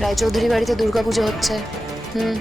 রায়চৌধুরী বাড়িতে দুর্গাপুজো হচ্ছে। হুম।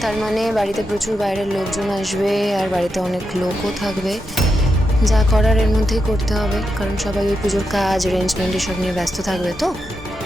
তার মানে বাড়িতে প্রচুর বাইরের লোকজন আসবে আর বাড়িতে অনেক লোকও থাকবে। যা করার এর মধ্যেই করতে হবে, কারণ সবাই ওই পুজোর কাজ অ্যারেঞ্জমেন্ট এসব নিয়ে ব্যস্ত থাকবে তো।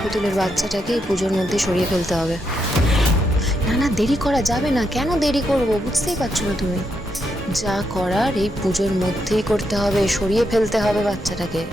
পুতুলের বাচ্চাটাকে এই পুজোর মধ্যে সরিয়ে ফেলতে হবে। না না, দেরি করা যাবে না। কেন দেরি করব? বুঝতেই পারছ না তুমি। যা করার এই পুজোর মধ্যেই করতে হবে, সরিয়ে ফেলতে হবে বাচ্চাটাকে।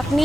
আপনি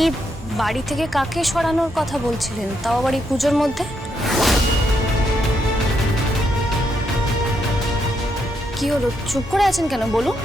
বাড়ি থেকে কাকে সরানোর কথা বলছিলেন? তাও আবার পুজোর মধ্যে? কি হলো? চুপ করে আছেন কেন? বলুন।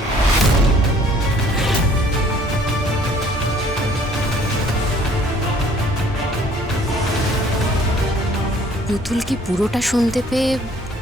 পুতুল কি পুরোটা শুনতে পেয়ে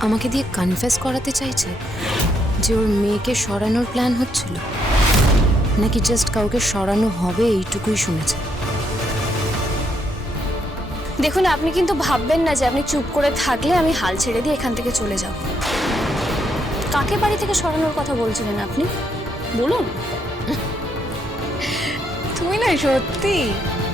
আমাকে দিয়ে কনফেস করাতে চাইছে যে ওর মেয়েকে সরানোর প্ল্যান হচ্ছিল? নাকি জাস্ট কাউকে সরানো হবে এইটুকুই শুনেছে। দেখুন আপনি কিন্তু ভাববেন না যে আপনি চুপ করে থাকলে আমি হাল ছেড়ে দিয়ে এখান থেকে চলে যাব। কাকে বাড়ি থেকে সরানোর কথা বলছিলেন আপনি? বলুন। তুমি না সত্যি।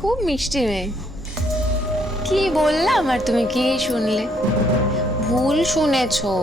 খুব মিষ্টি মেয়ে। কি বললাম আর তুমি কি শুনলে? ভুল শুনেছো।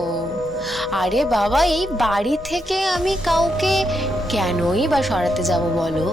আরে বাবা এই বাড়ি থেকে আমি কাউকে কেনই বা সরাতে যাব বলো?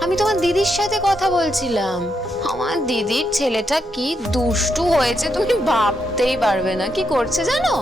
আমি তোমার দিদির সাথে কথা বলছিলাম। আমার দিদির ছেলেটা কি দুষ্টু হয়েছে তুমি ভাবতেই পারবে না। কি করছে জানো?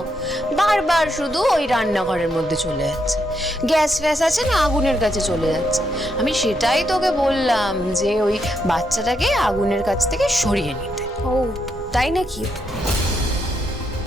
বারবার শুধু ওই রান্নাঘরের মধ্যে চলে যাচ্ছে। গ্যাস ফ্যাস আছে না আগুনের কাছে চলে যাচ্ছে। আমি সেটাই তোকে বললাম যে ওই বাচ্চাটাকে আগুনের কাছ থেকে সরিয়ে নিতে। ও তাই নাকি?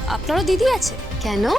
আপনারও দিদি আছে? কেন?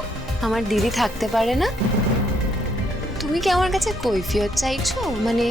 আমার দিদি থাকতে পারে না? তুমি কি আমার কাছে কৈফিয়ত চাইছো? মানে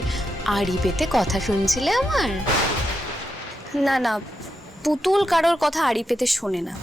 আড়ি পেতে কথা শুনছিলে আমার? না না, পুতুল কারোর কথা আড়ি পেতে শোনে না।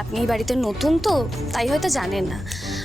আপনি এই বাড়িতে নতুন তো, তাই হয়তো জানেন না।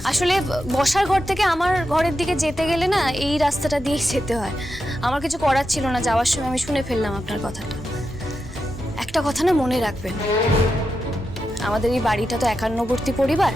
আসলে বসার ঘর থেকে আমার ঘরের দিকে যেতে গেলে না, এই রাস্তাটা দিয়েই যেতে হয়। আমার কিছু করার ছিল না, যাওয়ার সময় আমি শুনে ফেললাম আপনার কথাটা। একটা কথা না মনে রাখবেন। আমাদের এই বাড়িটা তো একান্নবর্তী পরিবার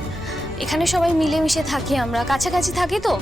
এখানে সবাই মিলেমিশে থাকি আমরা, কাছাকাছি থাকি তো,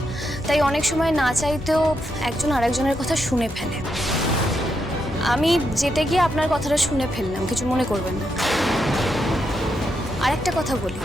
তাই অনেক সময় না চাইতেও একজন আরেকজনের কথা শুনে ফেলে। আমি যেতে গিয়ে আপনার কথাটা শুনে ফেললাম, কিছু মনে করবেন না। আর একটা কথা বলি,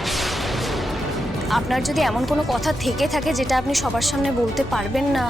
আপনার যদি এমন কোনো কথা থেকে থাকে যেটা আপনি সবার সামনে বলতে পারবেন না,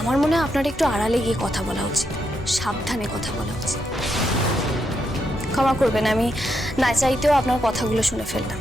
আমার মনে হয় আপনার একটু আড়ালে গিয়ে কথা বলা উচিত, সাবধানে কথা বলা উচিত। ক্ষমা করবেন, আমি না চাইতেও আপনার কথাগুলো শুনে ফেললাম।